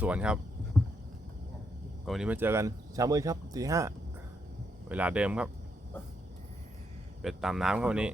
สวนครับก็วันนี้มาเจอกันเช้ามืดครับตีห้าเวลาเดิมครับ เป็ดตามน้ำครับวันนี้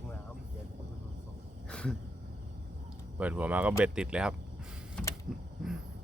เปิดหัวมาก็เบ็ดติดเลยครับ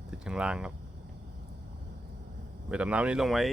ติดข้างล่างครับ เบ็ดตามน้ำนี้ลงไว้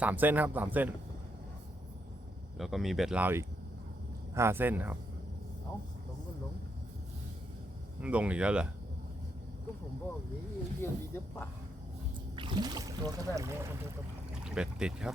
สามเส้นครับสามเส้น แล้วก็มีเบ็ดลาวอีกห้าเส้นนะครับเอ้าหลงก็หลงลงอีกแล้วเหรอก็ผมบอกนี้เยี่ยมดีจะป่า ตัวขนาดนี้เบ็ดติดครับ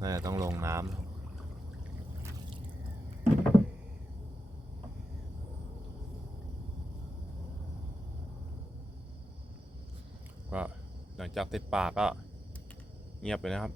น่าจะต้องลงน้ำก็หลังจากติดป่าก็เงียบไปนะครับ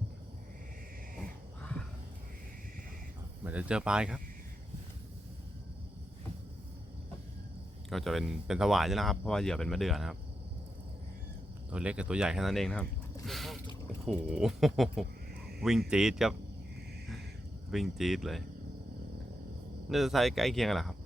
เหมือนจะเจอปลายครับ ก็จะเป็นเป็นสวายใช่ไหมครับ เพราะว่าเหยื่อเป็นมะเดื่อนะครับ ตัวเล็กกับตัวใหญ่แค่นั้นเองนะครับ โอ้โห วิ่งจี๊ดครับ วิ่งจี๊ดเลยน่าจะไซส์ใกล้เคียงกันแหละครับ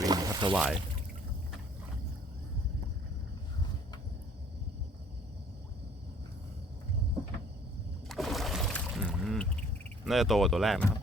วิ่งครับสวายอืมน่าจะโตกว่าตัวแรกนะครับ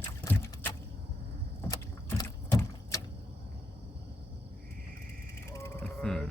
อืม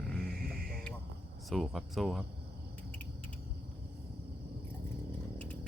สู้ครับ สู้ครับ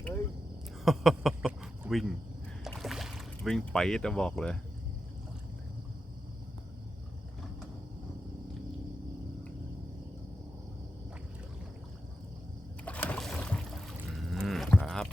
เฮ้ยวิ่ง วิ่งไปจะบอกเลย อืมมาแล้วครับ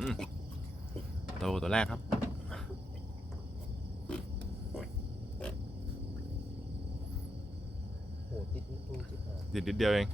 อืมตัวตัวแรกครับ โหติดนิดนึงจิบหาย ดนิดเดียวเอง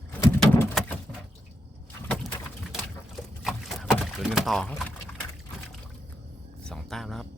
ลุ้นกันต่อครับสองแต้มแล้วครับ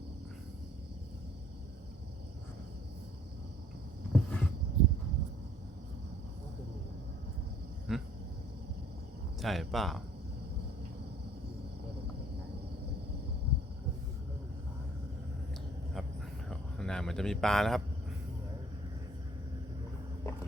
ใช่เปล่าครับข้างหน้าเหมือนจะมีปลานะครับ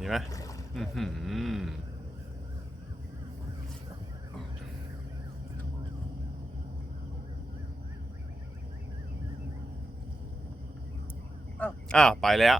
มีไหม อ้าว ไปแล้ว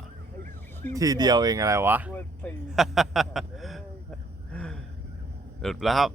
ทีเดียวเองอะไรวะ หลุดแล้วครับ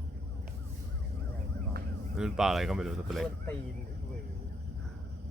นี่ปลาอะไรก็ไม่รู้ตัวตัเล็กวเว้ย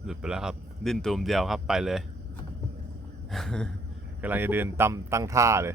หลุดไปแล้วครับ ดิ้นตูมเดียวครับไปเลยกำลังจะเดินตั้มตั้งท่าเลย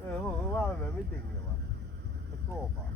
เออผมก็ว่ามันไม่ดึงเลยวะตะโก้ป่ะ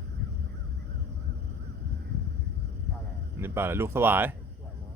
อะไรนี่ปลาอะไรลูกสวาย สวยเนาะ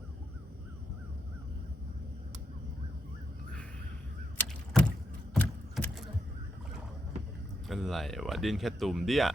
อะไรวะดิ้นแค่ตูมเดียว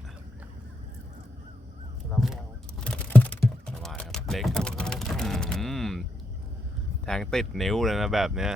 เราไม่เอาสวายครับเล็กคตัรับวอะไรแข็อืงมแทงติดนิ้วเลยนะแบบเนี้ย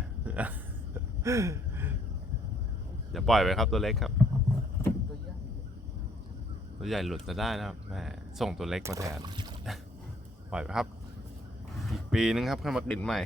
อย่าปล่อยไปครับตัวเล็กครับตัวใหญ่ตัวใหญ่หลุดจะได้นะครับแหมส่งตัวเล็กมาแทน ปล่อยไปครับ อีกปีนึงครับค่อยมาติดใหม่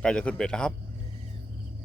ใกล้จะสุดเบ็ดแล้วครับ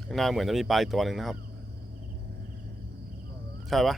ข้างหน้าเหมือนจะมีปลาอีกตัวหนึ่งนะครับ ใช่ปะ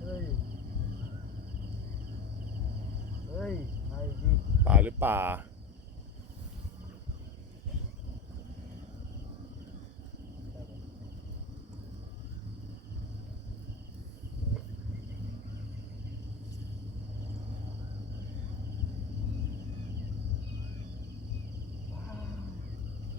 เฮ้ยเฮ้ยใช่ดิปลาหรือปลา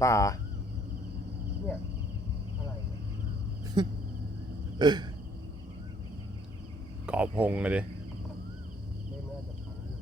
ปลาเนี่ยอะไรเนี่ยกอบพงเลยดิ ไม่น่าจะพันอยู่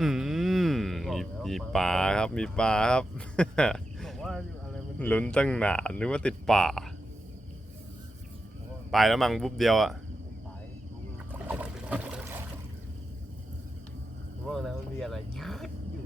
อืมมีมี ปลาครับมีปลาครับ บอกว่าว่าอะไรมันลุ้นตั้งนานนึกว่าติดป่า ไปแล้วมั้งปุ๊บเดียวอะไปว่าแล้วมันมีอะไรยืดอยู่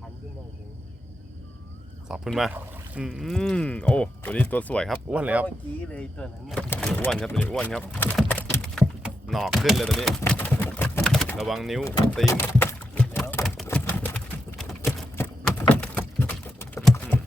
หันขึ้นมาอย่างนี้สับขึ้นมาอืมโอ้ตัวนี้ตัวสวยครับอ้วนเลยครับเมื่อกี้เลยตัวนั้นน่ะอ้วนครับตัวนี้อ้วนครับ หนอกขึ้นเลยตัวนี้ ระวังนิ้วตีน แล้ว อืม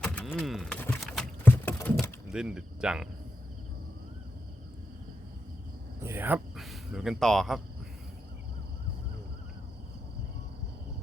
ดิ้นดึดจังนี่ครับดูกันต่อครับ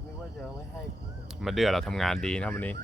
ไม่ว่าจะไม่ให้ผมมาเดือเราทำงานดีนะครับวันนี้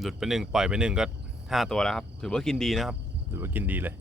หลุดไปหนึ่งปล่อยไปหนึ่งก็ห้าตัวแล้วครับ ถือว่ากินดีนะครับ ถือว่ากินดีเลย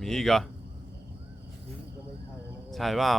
มีอีกเหรอนี่ก็ไม่ใช่นะ ใช่เปล่า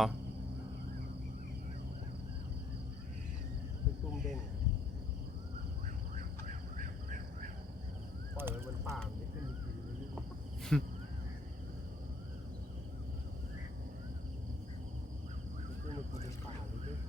เป็นตุ้มเด้งปล่อยไว้บนป่ามันจะขึ้นไปกินเลยลูกขึ้นมากินบนป่าเลยลูก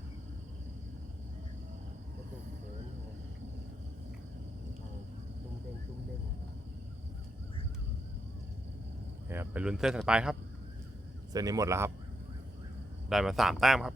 กระตุกเขินเลยเอาตุ้มเด้งตุ้มเด้งเดี๋ยวไปลุ้นเส้นถัดไปครับ เส้นนี้หมดแล้วครับ ได้มาสามแต้มครับ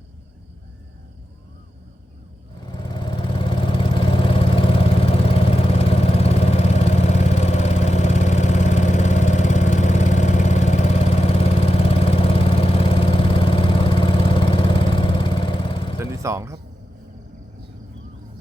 เส้นที่สองครับ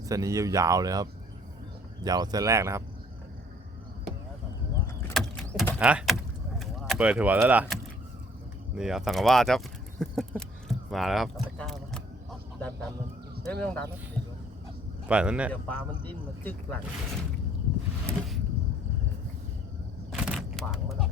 เส้นนี้ยาวๆเลยครับ ยาวเส้นแรกนะครับฮะเปิดหัวแล้วล่ะ นี่ครับสังกวาสครับ มาแล้วครับตะกร้าปะดันดันมันเฮ้ยไม่ต้องดันนะปล่อยนั้นเนี่ยเดี๋ยวปลามันดิ้นมันจึกหลังฝังมันอะ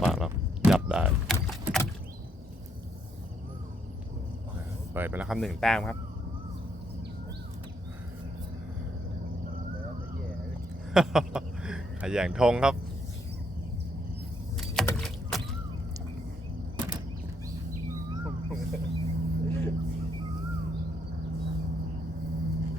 ขวางแล้วยับได้เปิดไปแล้วครับหนึ่งแต้มครับแล้วจะแย่ขยงธงครับ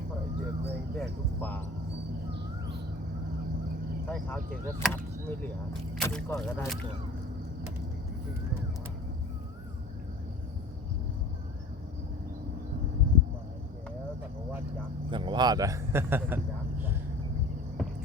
ปล่อยเดือดแม่งแดกทุกปลาใต้เท้าเจอก็ซัดไม่เหลือดูก่อนก็ได้ตัวมาแล้วแต่ก็ว่ายักษ์ สังกวาสอะ เป็นยักษ์อะ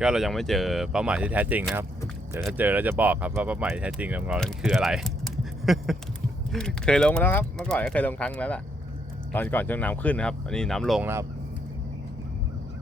ก็เรายังไม่เจอเป้าหมายที่แท้จริงนะครับ เดี๋ยวถ้าเจอเราจะบอกครับว่าเป้าหมายที่แท้จริงของเรานั้นคืออะไร เคยลงมาแล้วครับ เมื่อก่อนก็เคยลงครั้งแล้วล่ะ ตอนก่อนช่วงน้ำขึ้นนะครับ อันนี้น้ำลงนะครับ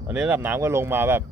อันนี้ระดับน้ำก็ลงมาแบบ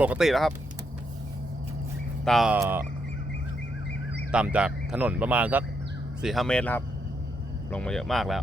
ปกติแล้วครับต่อต่ำจากถนนประมาณสักสี่ห้าเมตรแล้วครับ ลงมาเยอะมากแล้ว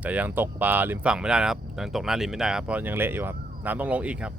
แต่ยังตกปลาริมฝั่งไม่ได้นะครับยังตกหน้าริมไม่ได้ครับเพราะยังเละอยู่ครับ น้ำต้องลงอีกครับ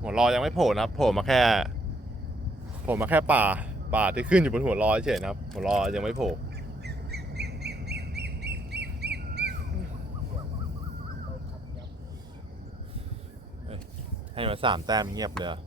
หัวรอยังไม่โผล่นะครับโผล่มาแค่โผล่มาแค่ป่าป่าที่ขึ้นอยู่บนหัวรอเฉยนะครับ หัวรอยังไม่โผล่ให้มาสามแต้มเงียบเลยอะ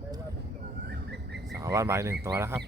ได้ว่าเป็นโล สา ววาไม้หนึ่งตัวแล้วครับ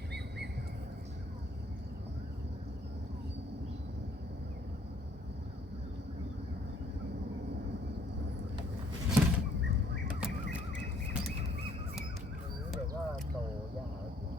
เดี๋ยวว่าโตยาวจริง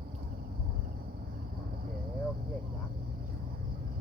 เดี๋ยวเพียกยักษ์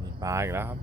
มีปลาอีกแล้วครับ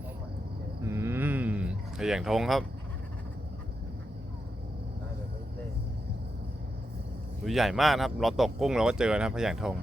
เข้ามาเดี๋ยว อืมขย่งธงครับ ได้แบบไม่เล่น ตัวใหญ่มากนะครับ เราตกกุ้งเราก็เจอนะครับขย่งธง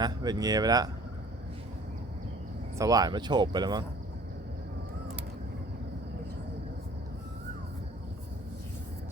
ฮะเป็นเงไปแล้วสว่ายมาโฉบไปแล้วมั้ง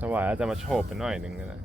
สว่ายแล้วจะมาโฉบไปหน่อยหนึ่งนะ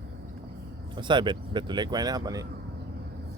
เราใส่เบ็ดเบ็ดตัวเล็กไว้นะครับอันนี้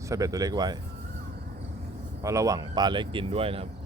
ใส่เบ็ดตัวเล็กไว้เพราะระหว่างปลาเล็กกินด้วยนะครับ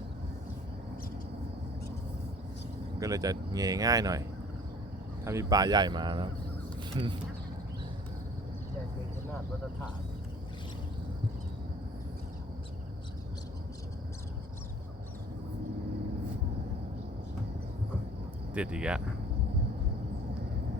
กก็เลยจะเงยง่ายหน่อย ถ้ามีปลาใหญ่มานะครับแต่เกินขนาดมาตรฐานติดอีกแล้ว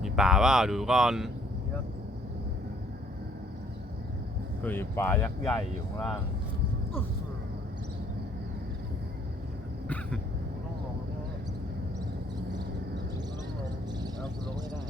มีปลาเปล่าดูก่อนเยอะเฮ้ยปลายักษ์ใหญ่อยู่ข้างล่างต้องมองใช่ไหมต้องมองเอากูลงให้ได้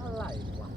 อะไรวะ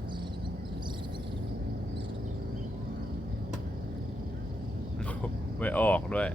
ไม่ออกด้วย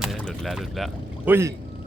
เนี่ยหลุดแล้วหลุดแล้ว อุ้ย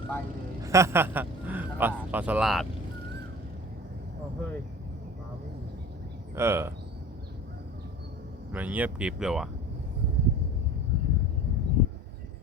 ไปเลยปลาปลาสลัดเอาเฮ้ยปลาไม่มีเออ มันเงียบกริบเลยว่ะ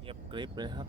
เงียบกริบเลยครับ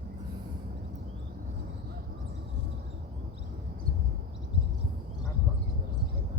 คาดหวังเลยไม่ได้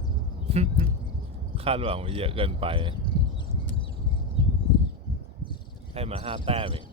คาดหวังไว้เยอะเกินไป ให้มาห้าแต้มเอง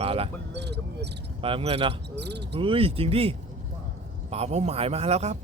ปลาอะไรมันเลอะน้ำเงินปลาน้ำเงินเนาะเออเฮ้ยจริงดิว่าปลาเป้าหมายมาแล้วครับ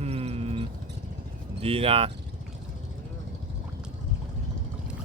อืมดีนะ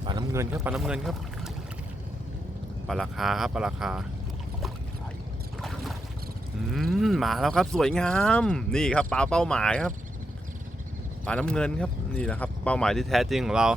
ปลาน้ำเงินครับปลาน้ำเงินครับปลาราคาครับปลาราคาอืมมาแล้วครับสวยงาม นี่ครับปลาเป้าหมายครับปลาน้ำเงินครับนี่แหละครับ เป้าหมายที่แท้จริงของเรา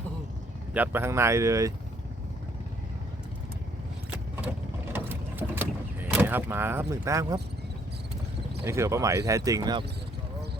ยัดไปข้างในเลย โอเครับมาแล้วครับหนึ่งแต้มครับนี่คือเป้าหมายแท้จริงนะครับ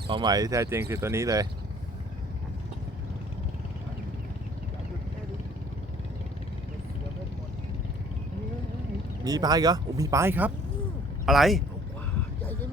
เป้าหมายแท้จริงคือตัวนี้เลยมีปลาอีกเหรอโอ้มีปลาอีกครับ อะไร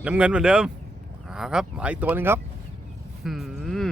น้ำเงินเหมือนเดิมหาครับมาอีกตัวหนึ่งครับหืม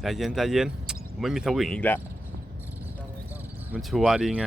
ใจเย็นใจเย็น ไม่มีสวิงอีกแล้ว มันชัวร์ดีไง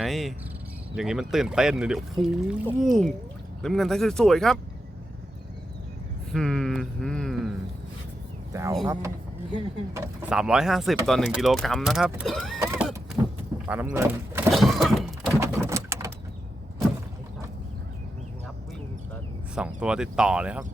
อย่างนี้มันตื่นเต้นเลยเดี๋ยวโอ้โห น้ำเงินไทยสวยๆครับหืมหืมแจ๋วครับ 350 ต่อ 1 กิโลกรัมนะครับปลาน้ำเงินไอ้สัตว์งับวิ่งตอนสองตัวติดต่อเลยครับ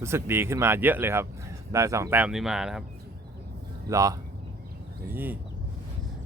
รู้สึกดีขึ้นมาเยอะเลยครับ ได้สองแต้มนี้มานะครับเหรอนี่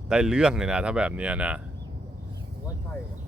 ได้เรื่องเลยนะ ถ้าแบบเนี้ยนะ ว่าใช่ว่ะ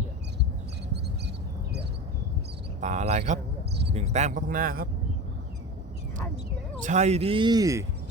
เนี่ยเนี่ยาอะไรครับหนึ่งแต้มครับข้างหน้าครับ ใช่ดิ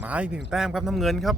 มาอีกหนึ่งแต้มครับน้ำเงินครับ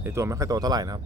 ไอตัวไม่ค่อยโตเท่าไหร่นะครับ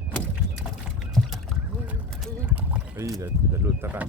เฮ้ยเดี๋ยวเดี๋ยวหลุดตะกัน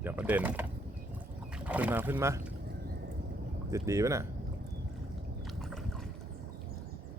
เดี๋ยวประเด็น ขึ้นมาขึ้นมาติดดีปะน่ะ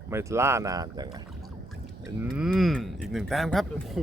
ไม่ล่านานจังอะอืมอีกหนึ่งแต้มครับโอ้โห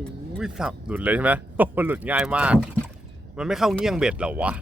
สับหลุดเลยใช่ไหมโอ้หลุดง่ายมาก มันไม่เข้าเงี้ยงเบ็ดเหรอวะ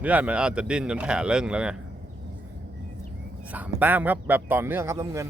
เนี่ยมันอาจจะดิ้นจนแผลเริ่งแล้วไงสามแต้มครับ แบบต่อเนื่องครับน้ำเงิน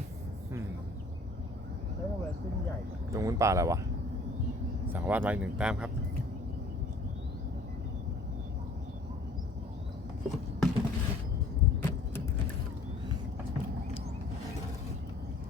ตรงนู้นปลาอะไรวะ สังวาดมาอีกหนึ่งแต้มครับ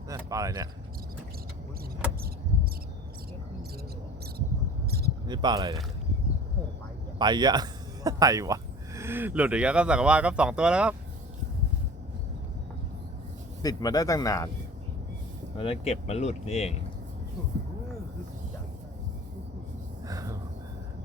เนี่ยปลาอะไรเนี่ย อุ้ยเยอะขึ้นเยอะเลยว่ะ นี่ปลาอะไรเนี่ยโอ้ไปเนี่ยไปอีกอะอะไรวะ หลุดอีกแล้วก็สังวาดครับสองตัวแล้วครับ ติดมาได้ตั้งนานเราจะเก็บมันหลุดนี่เอง อื้อหือคือจัง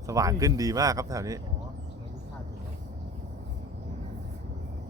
สว่างขึ้นดีมากครับแถวนี้ อ๋อไม่ได้คาดถึงนะ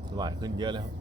สว่างขึ้นเยอะเลยครับ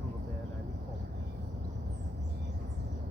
ดูเป็นอะไรนี่ผม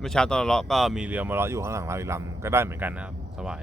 เมื่อเช้าตอนเราเลาะก็มีเรือมาเลาะอยู่ข้างหลังเราอีกลำก็ได้เหมือนกันนะครับสบาย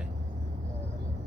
มองมันเนี่ย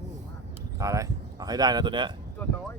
อ ปลาอะไร เอา ให้ได้นะตัวเนี้ยตัวน้อย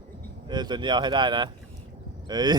เออตัวนี้เอาให้ได้นะเอ้ย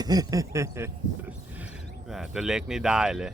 แหมตัวเล็กนี่ได้เลย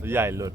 ตัวใหญ่หลุด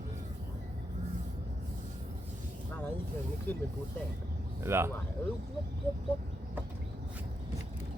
ถ้าอะไรเชิงนี่ขึ้นเป็นพูดแตกเหรอไม่ไหวเออปุ๊บปุ๊บปุ๊บ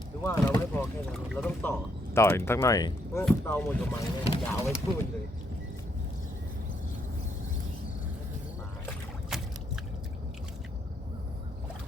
หรือว่าเราไม่พอแค่นั้นเราต้องต่อต่ออีกสักหน่อยเออเตาหมดกำลังเลยยาวไปพูดเลย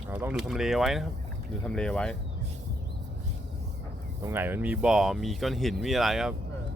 เราต้องดูทำเลไว้นะครับ ดูทำเลไว้ ตรงไหนมันมีบ่อมีก้อนหินมีอะไรครับเออ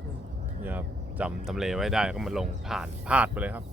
เนี่ยครับจำทำเลไว้ได้แล้วก็มาลงผ่านพาดไปเลยครับ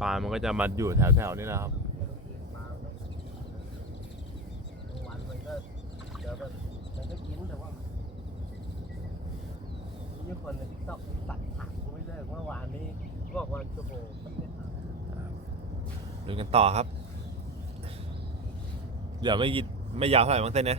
ปลามันก็จะมาอยู่แถวๆนี้นะครับปลาเนอะบางวันมันก็เดี๋ยวแบบมันก็กินแต่ว่ามีคนในติ๊กต็อกตัดผักกูไม่เลิกเมื่อวานนี้บอกว่าชั่วโมงมันไม่ทำดูกันต่อครับ เดี๋ยวไม่กี่ไม่ยาวเท่าไหร่มั้งเส้นเนี้ย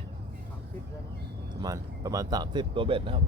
สามสิบแล้วนะประมาณประมาณสามสิบตัวเบ็ดนะครับ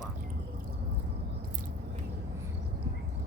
ฝาก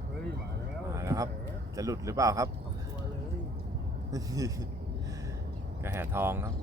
เฮ้ยมาแล้วมาแล้วครับ จะหลุดหรือเปล่าครับสองตัวเลยกระแหทองครับ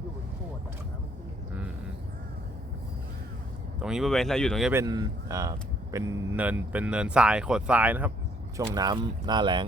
อยู่บนโคตรอะนะมันคือ อืมอืมต รงนี้บริเวณที่เราอยู่ตรงนี้เป็นอ่าเป็นเนินเป็นเนินทรายโขดทรายนะครับ ช่วงน้ำหน้าแล้ง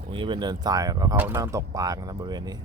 ตรงนี้เป็นเนินทรายแล้วเขานั่งตกปลากันนะบริเวณนี้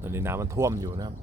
ตอนนี้น้ำมันท่วมอยู่นะครับ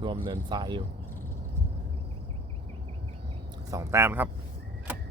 ท่วมเนินทรายอยู่สองแต้มครับ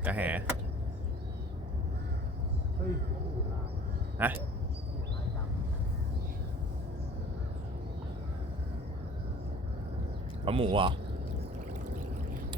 กระแหเฮ้ยโอ้โหลายฮะ ลายด ปลาหมูเหรอะ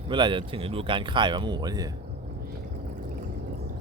เมื่อไหร่จะถึงฤดูการข่ายปลาหมูวะที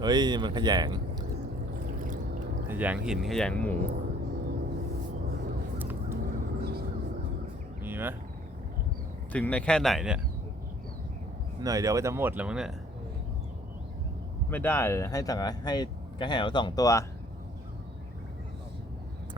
เฮ้ยมันขยงขยงหินขยงหมู มีไหมถึงในแค่ไหนเนี่ย หน่อยเดียวก็จะหมดแล้วมั้งเนี่ย ไม่ได้เลยให้สั่งให้กระแหวสองตัว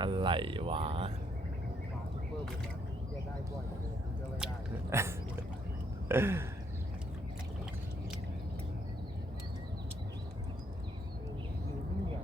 อะไรวะ นะจะได้บ่อยเลยจะไม่ได้นี่ไง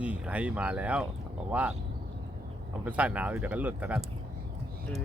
นี่ไอ้มาแล้วบอกว่าเอาไปใส่น้ำเดี๋ยวก็หลุดแล้วกันคือ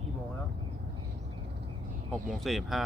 กี่โมงแล้วหกโมงสี่สิบห้า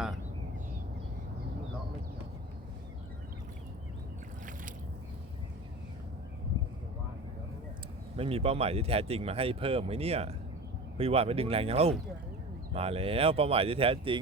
อยู่เลาะไม่เกี่ยวเดี๋ยวว่าเดี๋ยวเนี่ย ไม่มีเป้าหมายที่แท้จริงมาให้เพิ่มไหมเนี่ยเฮ้ยว่าไม่ดึงแรงยังเล่ามาแล้วเป้าหมายที่แท้จริง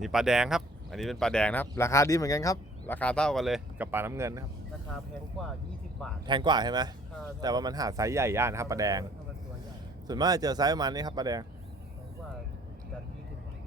นี่ปลาแดงครับ อันนี้เป็นปลาแดงนะครับ ราคาดีเหมือนกันครับ ราคาเท่ากันเลยกับปลาน้ำเงินนะครับราคาแพงกว่า 20 บาท แพงกว่าใช่ไหมถ้แต่ว่ามันหาไซส์ใหญ่ยากนะครับปลาแดงถ้ามันตัวใหญ่ส่วนมากจะเจอไซส์ประมาณนี้ครับปลาแดงแพงกว่าจัน20บาท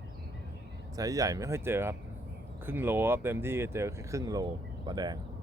ไซส์ใหญ่ไม่ค่อยเจอครับ ครึ่งโลครับเต็มที่ก็เจอแค่ครึ่งโลปลาแดงถ้า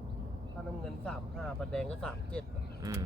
น้ำเงิน35ปลาแดงก็37อะอืม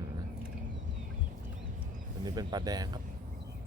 อันนี้เป็นปลาแดงครับ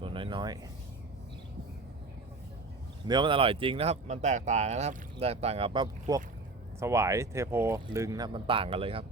ตัวน้อยๆ เนื้อมันอร่อยจริงนะครับ มันแตกต่างกันนะครับ แตกต่างกับพวกสวายเทโพลึงนะครับ มันต่างกันเลยครับ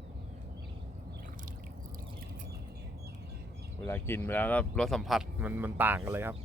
เวลากินไปแล้วแล้วรสสัมผัสมันมันต่างกันเลยครับ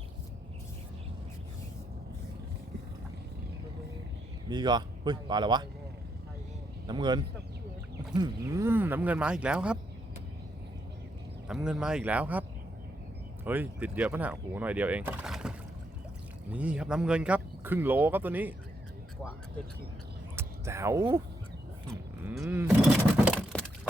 มีอีก็เฮ้ยปลาอะไรวะใช่แน่น้ำเงินใช่แน่ อื้อหือน้ำเงินมาอีกแล้วครับ น้ำเงินมาอีกแล้วครับ เฮ้ย ติดเยอะปะน่ะโอ้โหหน่อยเดียวเอง นี่ครับน้ำเงินครับ ครึ่งโลครับตัวนี้ กว่าเจ็ดขีดแจ๋วอื้อหือ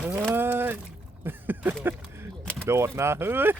เฮ้ย โดดนะ เฮ้ย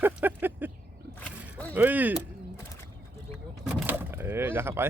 เฮ้ย เอ้ยอย่าขับไป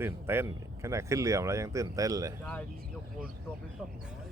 ตื่นเต้น ขนาดขึ้นเรือมาแล้วยังตื่นเต้นเลย ได้ดิยกโคนตัวเป็นสองร้อย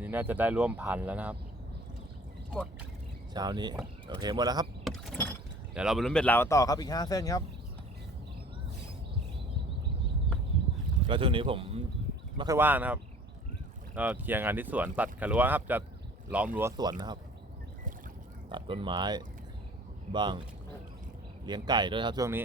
นี่น่าจะได้ร่วมพันแล้วนะครับ หมด เช้านี้ โอเคหมดแล้วครับ เดี๋ยวเราไปลุ้นเบ็ดลาวกันต่อครับอีกห้าเส้นครับก็ช่วงนี้ผมไม่ค่อยว่างนะครับก็เคลียร์งานที่สวนตัดกระรั้วครับ จะล้อมรั้วสวนนะครับ ตัดต้นไม้บ้าง เลี้ยงไก่ด้วยครับช่วงนี้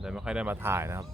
เลยไม่ค่อยได้มาถ่ายนะครับ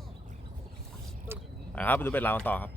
ไปครับไปดูเป็ดลาวกันต่อครับ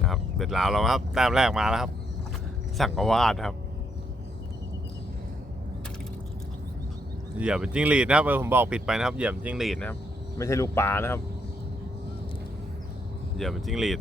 นะครับเบ็ดลาวเราครับแต้มแรกมาแล้วครับ สั่งกวาดครับเหยื่อเป็นจิ้งหรีดนะครับเออผมบอกผิดไปนะครับเหยื่อเป็นจิ้งหรีดนะครับ ไม่ใช่ลูกปลานะครับเหยื่อเป็นจิ้งหรีด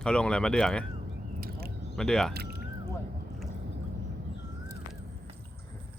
เขาลงอะไรมาเดือไงมาเดือ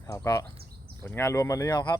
ครับก็ผลงานรวมวันนี้เอาครับ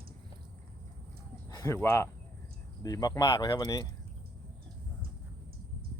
ถือว่าดีมาก ๆ เลยครับวันนี้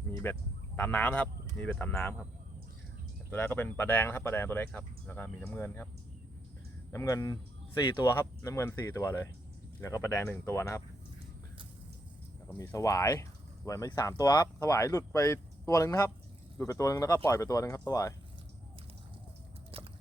มีเบ็ดตามน้ำนะครับ มีเบ็ดตามน้ำครับ ตัวแรกก็เป็นปลาแดงนะครับปลาแดงตัวเล็กครับ แล้วก็มีน้ำเงินครับ น้ำเงินสี่ตัวครับ น้ำเงินสี่ตัวเลย แล้วก็ปลาแดงหนึ่งตัวนะครับ แล้วก็มีสวายสวายมาอีกสามตัวครับสวายหลุดไปตัวหนึ่งนะครับ หลุดไปตัวหนึ่งแล้วก็ปล่อยไปตัวหนึ่งครับสวาย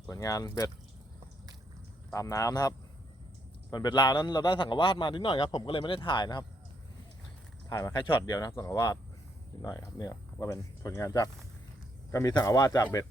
ผลงานเบ็ดตามน้ำนะครับส่วนเบ็ดลาวนั้นเราได้สังกวาดมานิดหน่อยครับ ผมก็เลยไม่ได้ถ่ายนะครับ ถ่ายมาแค่ช็อตเดียวนะครับสังกวาดนิดหน่อยครับเนี่ยก็เป็นผลงานจากก็มีสังกวาดจากเบ็ด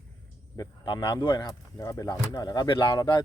เบ็ดตามน้ำด้วยนะครับ แล้วก็เบ็ดลาวนิดหน่อย แล้วก็เบ็ดลาวเราได้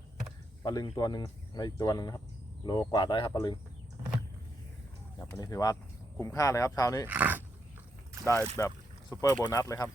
ปลาลึงตัวหนึ่งในอีกตัวหนึ่งครับ โลกว่าได้ครับปลาลึงครับวันนี้ถือว่าคุ้มค่าเลยครับเช้านี้ ได้แบบซูเปอร์โบนัสเลยครับ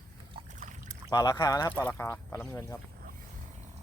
ปลาราคานะครับปลาราคาปลาล้ำเงินครับ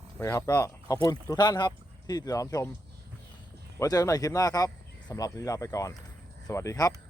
โอเคครับก็ขอบคุณทุกท่านครับ ที่ติดตามชมไว้เจอกันใหม่คลิปหน้าครับสำหรับวันนี้ลาไปก่อน สวัสดีครับ